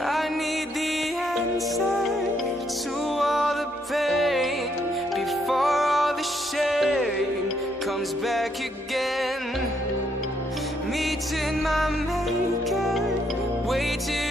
I need the answer to all the pain before all the shame comes back again. Meeting my maker, waited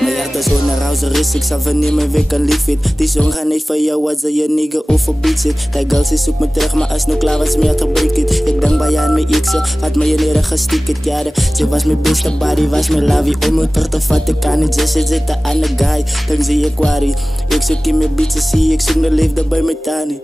Mijn hart is onderhouser is, ik zal vernemen wie kan lief it. Die song gaat niet van jou als je nigga overbeat zit. Die girl ze zoekt me terug, maar als nu klaar was me te it. Ik denk bij aan mijn ikse, had me je leren gestikt jaren. Ze was mijn beste body, was mijn lavie Om me terug te vatten kan niet, ze zitten aan de guy. Dan zie ik worry, ik zoek in mijn beats, zie ik zoek de liefde bij mijn tani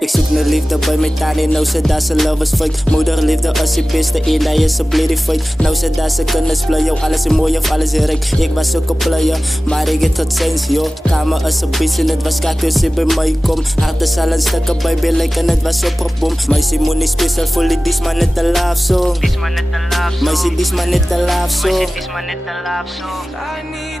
ik zoek naar liefde bij mijn tani, nou ze dat ze love is fake. Moeder liefde als je beste in, dat is een blade fight Nou ze dat ze kunnen splayen, alles is mooi of alles is rijk. Ik was ook een player, maar ik het tot ziens, yo Kamer als een beest en het was kak dus ze bij mij kom. Hart is al een stukken bij Billik en het was op een boom. Meisje moet niet special voelen, die is maar net een love song Dis maar net een love song. Meisje, is maar net net een love song. I need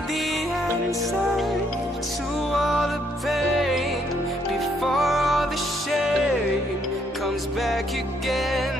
the answer to all the pain back again.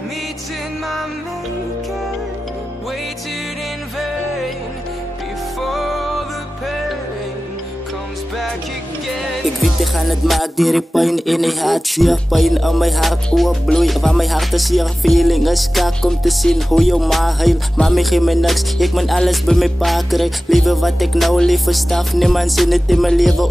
Meeting my maker, waited in vain before all the pain comes back again. Ik weet ik ga het maak die pijn in je hart. Zie Pijn aan mijn hart, oor bloei Van mijn hart is hier feeling is. Kak om te zien hoe je ma heil Mami geef me niks, ik moet alles bij mijn pa krijg Liever wat ik nou liever staf Niemand zin het in mijn leven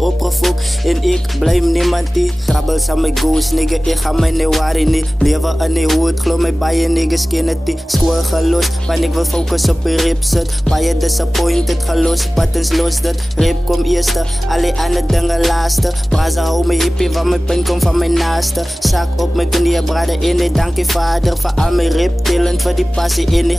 opgefokt. En ik blijf niemand die Troubles aan mijn goals, nigga. Ik ga mij niet worry niet Leven aan die hoed, geloof mij bij je niggas kennen die School gelost, want ik wil focus op je rip zit Bij je disappointed gelost, buttons los dat Rip kom eerste, alle andere dingen laatste Braza hou me hippie, van mijn pijn komt van mijn naaste. Zak op mijn knieën, braden in die dank je vader. Voor al mijn rip, tillend voor die passie in die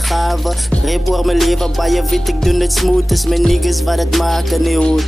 gave Rip wordt mijn leven, bij je weet ik doe het smooth. Is mijn niggas wat het maken niet goed.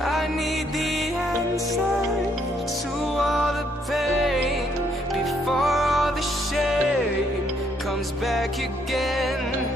I need the answer to all the pain. Before all the shame comes back again.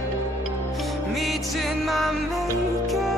Meeting my maker,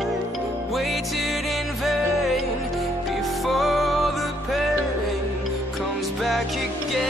back again.